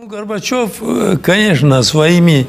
Ну, Горбачев, э, конечно, своими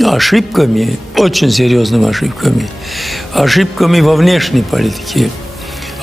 ошибками, очень серьезными ошибками, ошибками во внешней политике,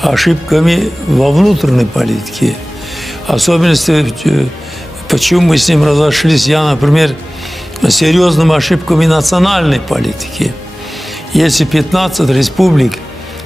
ошибками во внутренней политике, особенности, э, почему мы с ним разошлись, я, например, серьезными ошибками национальной политики. Если 15 республик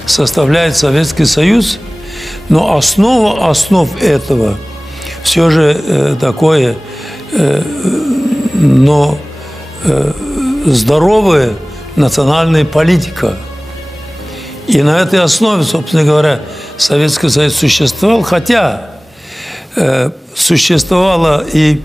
составляет Советский Союз, но основа основ этого все же э, такое но э, здоровая национальная политика. И на этой основе, собственно говоря, Советский Союз существовал, хотя э, существовала и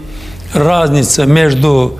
разница между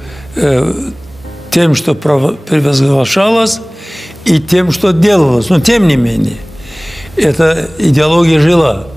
тем, что превозглашалось, и тем, что делалось. Но тем не менее, эта идеология жила.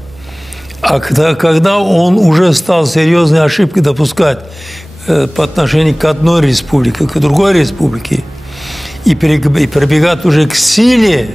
А когда, когда он уже стал серьезные ошибки допускать э, по отношению к одной республике, к другой республике, и, пробегать уже к силе,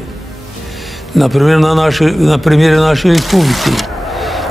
например, на, нашей, на примере нашей республики,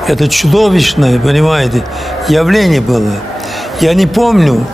это чудовищное, понимаете, явление было. Я не помню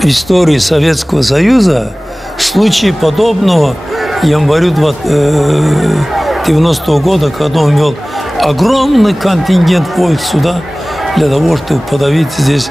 в истории Советского Союза случая подобного январю 90 -го э, года, когда он вел огромный контингент войск сюда для того, чтобы подавить здесь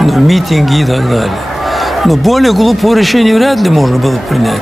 ну, митинги и так далее. Но более глупого решения вряд ли можно было принять.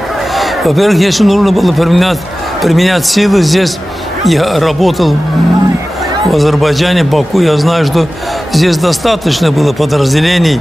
Во-первых, если нужно было применять, применять силы здесь, я работал в Азербайджане, Баку, я знаю, что здесь достаточно было подразделений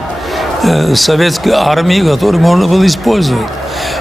советской армии, которые можно было использовать.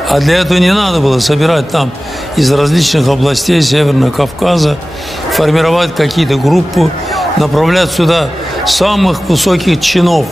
А для этого не надо было собирать там из различных областей Северного Кавказа, формировать какие-то группы, направлять сюда самых высоких чинов.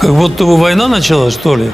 Как будто бы война началась, что ли?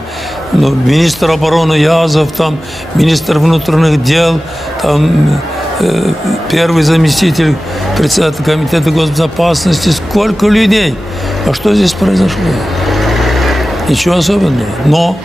Ну, министр обороны Язов, там, министр внутренних дел, там, э, первый заместитель председателя комитета госбезопасности. Сколько людей? А что здесь произошло? Ничего особенного. Но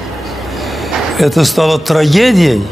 это стало трагедией.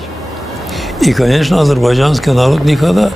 И, конечно, азербайджанский народ никогда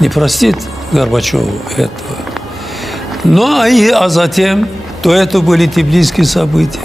не простит Горбачеву этого. Ну, а, и, а затем, то это были тиблисские события.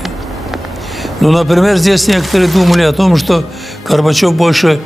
Ну, например, здесь некоторые думали о том, что Горбачев больше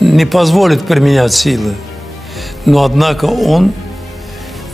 не позволит применять силы. Но, однако, он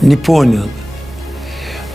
не понял.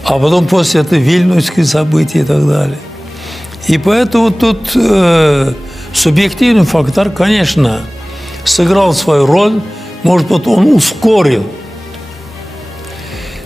А потом после этого вильнюсские события и так далее. И поэтому тут э, Субъективный фактор, конечно, сыграл свою роль, может быть, он ускорил,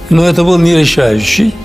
но это был не решающий.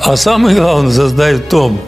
А самое главное создает в том,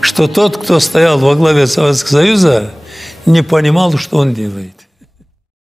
что тот, кто стоял во главе Советского Союза, не понимал, что он делает.